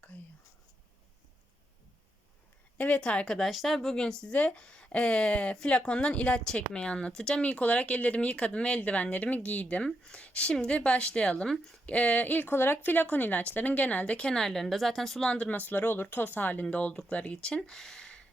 kayıyor. Evet arkadaşlar bugün size eee, flakondan ilaç çekmeyi anlatacağım. İlk olarak ellerimi yıkadım ve eldivenlerimi giydim. Şimdi başlayalım. Eee ilk olarak flakon ilaçların genelde kenarlarında zaten sulandırma suları olur toz halinde oldukları için.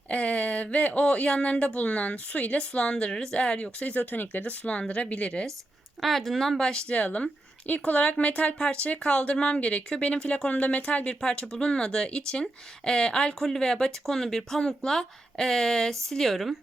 Eee, ve o yanlarında bulunan su ile sulandırırız. Eğer yoksa izotonikle de sulandırabiliriz. Ardından başlayalım. İlk olarak metal parçayı kaldırmam gerekiyor. Benim flakonumda metal bir parça bulunmadığı için e, alkollü veya batikonlu bir pamukla e, siliyorum.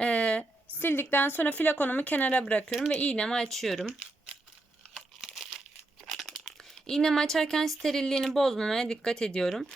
E, sildikten sonra flakonumu kenara bırakıyorum ve iğnemi açıyorum. İğnemi açarken sterilliğini bozmamaya dikkat ediyorum.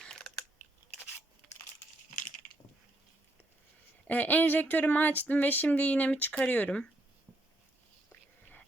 E, enjektörümü açtım ve şimdi iğnemi çıkarıyorum.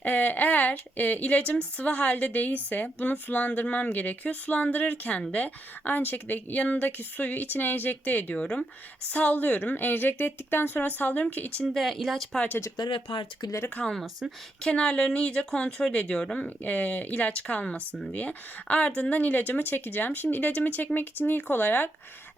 Ee, Eğer e, ilacım sıvı halde değilse bunu sulandırmam gerekiyor. Sulandırırken de aynı şekilde yanındaki suyu içine enjekte ediyorum. Sallıyorum. Enjekte ettikten sonra sallıyorum ki içinde ilaç parçacıkları ve partikülleri kalmasın. Kenarlarını iyice kontrol ediyorum e, ilaç kalmasın diye. Ardından ilacımı çekeceğim. Şimdi ilacımı çekmek için ilk olarak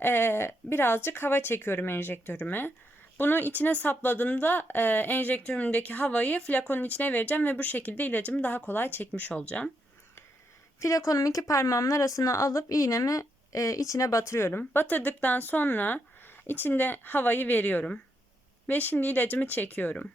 e, birazcık hava çekiyorum enjektörüme. Bunu içine sapladığımda e, enjektörümdeki havayı flakonun içine vereceğim ve bu şekilde ilacımı daha kolay çekmiş olacağım. Flakonumu iki parmağımın arasına alıp iğnemi e, içine batırıyorum. Batırdıktan sonra içinde havayı veriyorum. Ve şimdi ilacımı çekiyorum.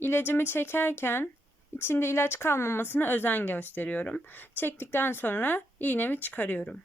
İlacımı çekerken içinde ilaç kalmamasına özen gösteriyorum. Çektikten sonra iğnemi çıkarıyorum.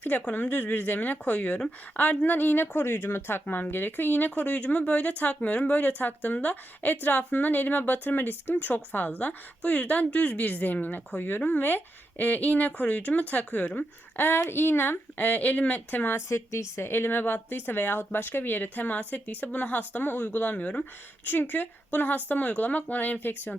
Flakonumu düz bir zemine koyuyorum. Ardından iğne koruyucumu takmam gerekiyor. İğne koruyucumu böyle takmıyorum. Böyle taktığımda etrafından elime batırma riskim çok fazla. Bu yüzden düz bir zemine koyuyorum ve e, iğne koruyucumu takıyorum. Eğer iğnem e, elime temas ettiyse, elime battıysa veyahut başka bir yere temas ettiyse bunu hastama uygulamıyorum. Çünkü bunu hastama uygulamak ona enfeksiyon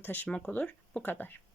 taşımak olur. Bu kadar.